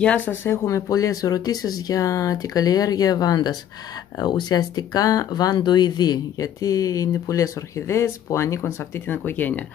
Γεια σας, έχουμε πολλές ερωτήσεις για την καλλιέργεια βάντας. Ε, ουσιαστικά βαντοειδή, γιατί είναι πολλές ορχιδέες που ανήκουν σε αυτή την οικογένεια.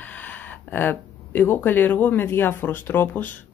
Ε, εγώ καλλιεργώ με διάφορους τρόπους,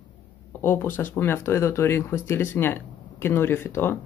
όπως ας πούμε αυτό εδώ το ρίγκο στήλης, είναι καινούριο φυτό.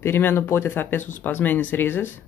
Περιμένω πότε θα πέσουν σπασμένες ρίζες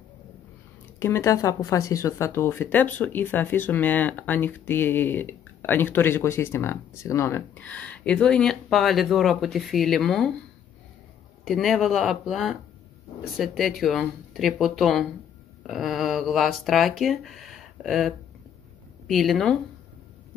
και μετά θα αποφασίσω θα το φυτέψω ή θα αφήσω με ανοιχτή, ανοιχτό ριζικό σύστημα. Συγγνώμη. Εδώ είναι πάλι δώρο από τη φίλη μου. Την έβαλα απλά σε τέτοιο τρυποτό ε, γλαστράκι, ε, πύλινο,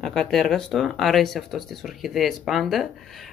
ακατέργαστο. Αρέσει αυτό στις ορχιδέες πάντα.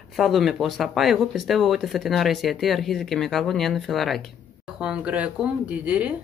Θα δούμε πώς θα πάει. Εγώ πιστεύω ότι θα την αρέσει γιατί αρχίζει και μεγαλώνει ένα φιλαράκι. Έχω αγκρέκουμ, δίδυρη.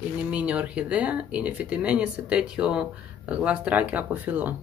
Είναι μίνι ορχιδέα. Είναι φυτεμένη σε τέτοιο γλαστράκι από φυλλό.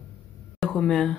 Έχουμε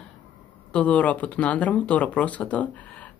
το δώρο από τον άντρα μου, τώρα πρόσφατο.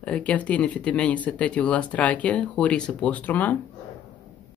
Ε, και αυτή είναι φυτεμένη σε τέτοιο γλαστράκι, χωρίς υπόστρωμα.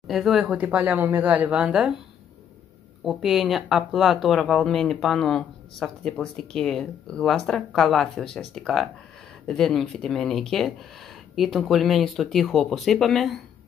Εδώ έχω την παλιά μου μεγάλη βάντα, η οποία είναι απλά τώρα βαλμένη πάνω σε αυτή την πλαστική γλάστρα, καλάθι ουσιαστικά, δεν είναι φυτεμένη εκεί. Ήταν κολλημένη στο τοίχο όπως είπαμε,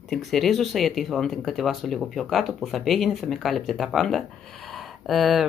την ξερίζωσα γιατί ήθελα να την κατεβάσω λίγο πιο κάτω που θα πήγαινε, θα με κάλυπτε τα πάντα. Ε,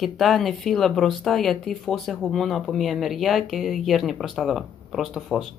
κοιτάνε φύλλα μπροστά γιατί φως έχω μόνο από μία μεριά και γέρνει προς τα δω, προς το φως.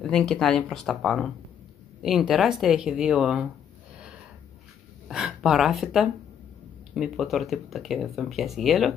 Δεν κοιτάνε προς τα πάνω. Είναι τεράστια, έχει δύο παράφυτα. Μην πω τώρα τίποτα και θα με πιάσει γέλο.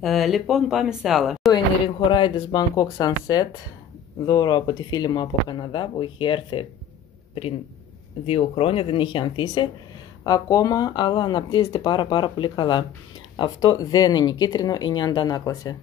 Ε, λοιπόν, πάμε σε άλλα. Αυτό είναι η Ringhorides Bangkok Sunset. Δώρο από τη φίλη μου από Καναδά που είχε έρθει πριν δύο χρόνια, δεν είχε ανθίσει ακόμα, αλλά αναπτύσσεται πάρα πάρα πολύ καλά. Αυτό δεν είναι κίτρινο, είναι αντανάκλαση.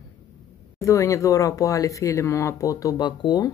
Εδώ είναι δώρο από άλλη φίλη μου από το Μπακού,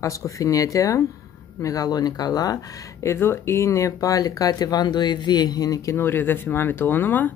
ασκοφινέτια, μεγαλώνει καλά. Εδώ είναι πάλι κάτι βαντοειδή, είναι καινούριο, δεν θυμάμαι το όνομα.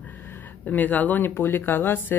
Μεγαλώνει πολύ καλά σε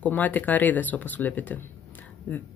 κομμάτι καρύδας όπως βλέπετε.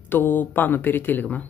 Το πάνω περιτύλιγμα.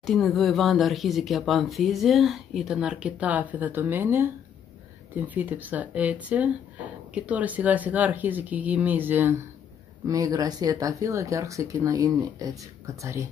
Την εδώ η βάντα αρχίζει και απανθίζει, ήταν αρκετά αφιδατωμένη την φύτεψα έτσι και τώρα σιγά σιγά αρχίζει και γεμίζει με υγρασία τα φύλλα και άρχισε και να είναι έτσι κατσαρί.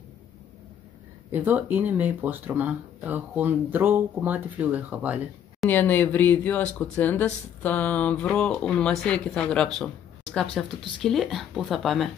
Εδώ είναι με υπόστρωμα, ε, χοντρό κομμάτι φλοιού είχα βάλει. Είναι ένα ευρύδιο ασκοτσέντας, θα βρω ονομασία και θα γράψω. Σκάψει αυτό το σκυλί, πού θα πάμε;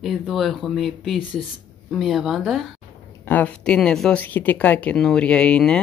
Εδώ έχουμε επίσης μία βάντα. Αυτή είναι εδώ σχετικά καινούρια είναι.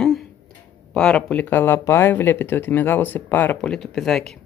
Πάρα πολύ καλά πάει. Βλέπετε ότι μεγάλωσε πάρα πολύ το παιδάκι.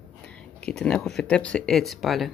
Και την έχω φυτέψει έτσι πάλι.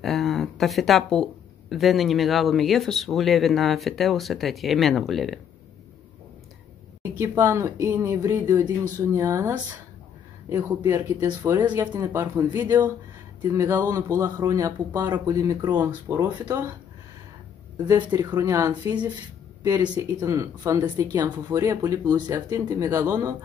Ε, τα φυτά που δεν είναι μεγάλο μεγέθος βουλεύει να φυτεύω σε τέτοια. Εμένα βουλεύει. Εκεί πάνω είναι η βρίδιο Ντινισονιάνας. Έχω πει αρκετές φορές, για αυτήν υπάρχουν βίντεο. Την μεγαλώνω πολλά χρόνια από πάρα πολύ μικρό σπορόφυτο. Δεύτερη χρονιά ανθίζει, Πέρυσι ήταν φανταστική αμφοφορία, πολύ πλούσια αυτήν, τη μεγαλώνω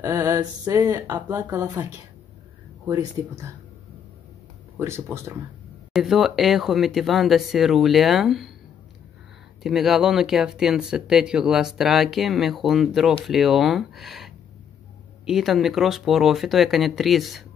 ε, σε απλά καλαθάκια, χωρίς τίποτα, χωρίς υπόστρωμα. Εδώ έχουμε τη βάντα σερούλια, τη μεγαλώνω και αυτήν σε τέτοιο γλαστράκι με χοντρό φλοιό. Ήταν μικρός σπορόφυτο, έκανε τρεις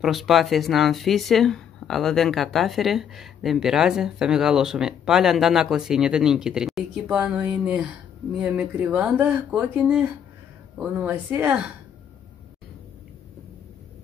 προσπάθειες να ανθίσει, αλλά δεν κατάφερε, δεν πειράζει, θα μεγαλώσουμε. Πάλι αντανάκλαση είναι, δεν είναι κίτρινη. Εκεί πάνω είναι μια μικρή βάντα, κόκκινη, ονομασία.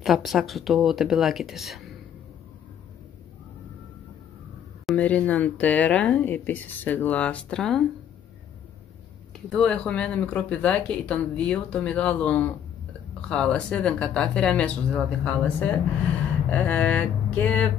Θα ψάξω το τεμπελάκι της. Μερίνα Αντέρα, επίσης σε γλάστρα. Και εδώ έχουμε ένα μικρό πηδάκι, ήταν δύο, το μεγάλο χάλασε, δεν κατάφερε, αμέσως δηλαδή χάλασε. Ε, και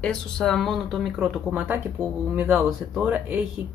έσωσα μόνο το μικρό το κομματάκι που μεγάλωσε τώρα, έχει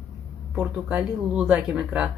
πορτοκαλί λουλουδάκια μικρά.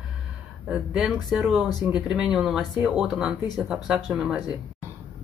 Ε, δεν ξέρω συγκεκριμένη ονομασία, όταν ανθίσει θα ψάξουμε μαζί.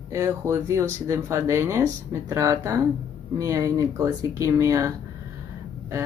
Έχω δύο συντεμφαντένες με τράτα, μία είναι κλασική, μία ε,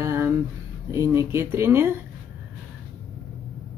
είναι κίτρινη.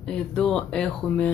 Εδώ έχουμε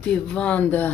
τη βάντα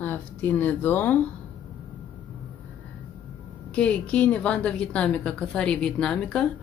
αυτή είναι εδώ. Και εκεί είναι βάντα βιετνάμικα, καθαρή βιετνάμικα.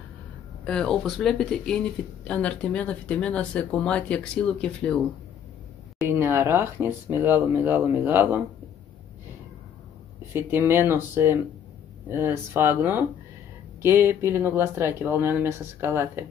Ε, όπως βλέπετε είναι αναρτημένα, φυτεμένα σε κομμάτια ξύλου και φλεού. Είναι αράχνης, μεγάλο, μεγάλο, μεγάλο. Φυτεμένο σε ε, σφάγνο και πύλινο γλαστράκι βαλμένο μέσα σε καλάθι.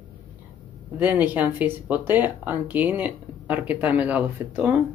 Δεν έχει αμφίσει ποτέ, αν και είναι αρκετά μεγάλο φυτό.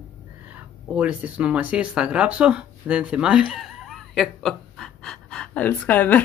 Όλες τις ονομασίες θα γράψω, δεν θυμάμαι. Έχω Αλτσχάιμερ.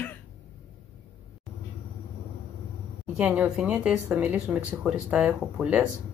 Για νεοφινίτες θα μιλήσουμε ξεχωριστά, έχω πολλές.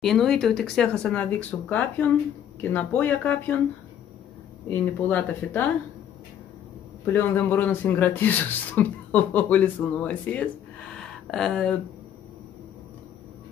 Εννοείται ότι ξέχασα να δείξω κάποιον και να πω για κάποιον. Είναι πολλά τα φυτά. Πλέον δεν μπορώ να συγκρατήσω στο μυαλό όλες τις ονομασίες.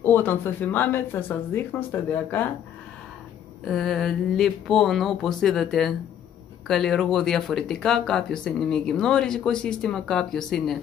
Ε, όταν θα θυμάμαι θα σας δείχνω σταδιακά. Ε, λοιπόν, όπως είδατε, καλλιεργώ διαφορετικά. Κάποιος είναι με γυμνό ριζικό σύστημα, κάποιος είναι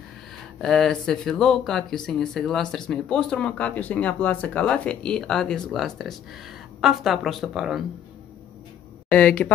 ε, σε φυλλό, κάποιος είναι σε γλάστρες με υπόστρωμα, κάποιος είναι απλά σε καλάθια ή άδειες γλάστρες. Αυτά προς το παρόν. Ε, και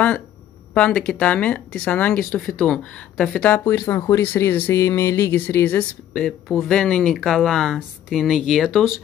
πάντα κοιτάμε τις ανάγκες του φυτού. Τα φυτά που ήρθαν χωρίς ρίζες ή με λίγες ρίζες ε, που δεν είναι καλά στην υγεία τους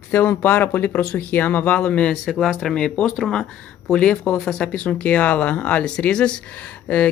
θέλουν πάρα πολύ προσοχή. Άμα βάλουμε σε γλάστρα με υπόστρωμα πολύ εύκολα θα σαπίσουν και άλλα, άλλες ρίζες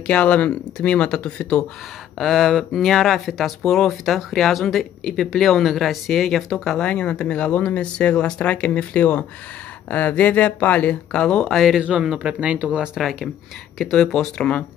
και άλλα τμήματα του φυτού. Νεαρά φυτά, σπορόφυτα χρειάζονται επιπλέον υγρασία, γι' αυτό καλά είναι να τα μεγαλώνουμε σε γλαστράκια με φλοιό. Βέβαια πάλι καλό αεριζόμενο πρέπει να είναι το γλαστράκι και το υπόστρωμα.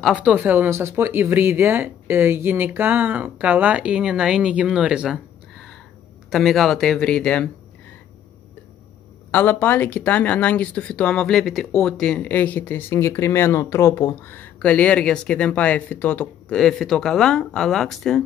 Αυτό θέλω να σας πω, η βρύδια γενικά καλά είναι να είναι γυμνόριζα, τα μεγάλα τα ευρύδια. Αλλά πάλι κοιτάμε ανάγκες του φυτού. Άμα βλέπετε ότι έχετε συγκεκριμένο τρόπο καλλιέργειας και δεν πάει φυτό, το, φυτό καλά, αλλάξτε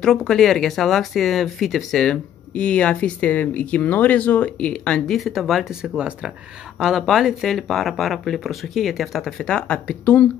τρόπο καλλιέργειας, αλλάξτε φύτευση ή αφήστε γυμνόριζο ή αντίθετα βάλτε σε γλάστρα. Αλλά πάλι θέλει πάρα πάρα πολύ προσοχή γιατί αυτά τα φυτά απαιτούν,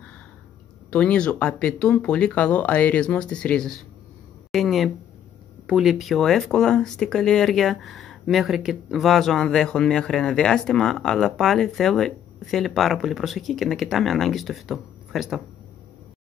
τονίζω, απαιτούν πολύ καλό αερισμό στις ρίζες. Είναι πολύ πιο εύκολα στη καλλιέργεια, μέχρι και βάζω αν δέχον μέχρι ένα διάστημα, αλλά πάλι θέλει, θέλει πάρα πολύ προσοχή και να κοιτάμε ανάγκη στο φυτό. Ευχαριστώ.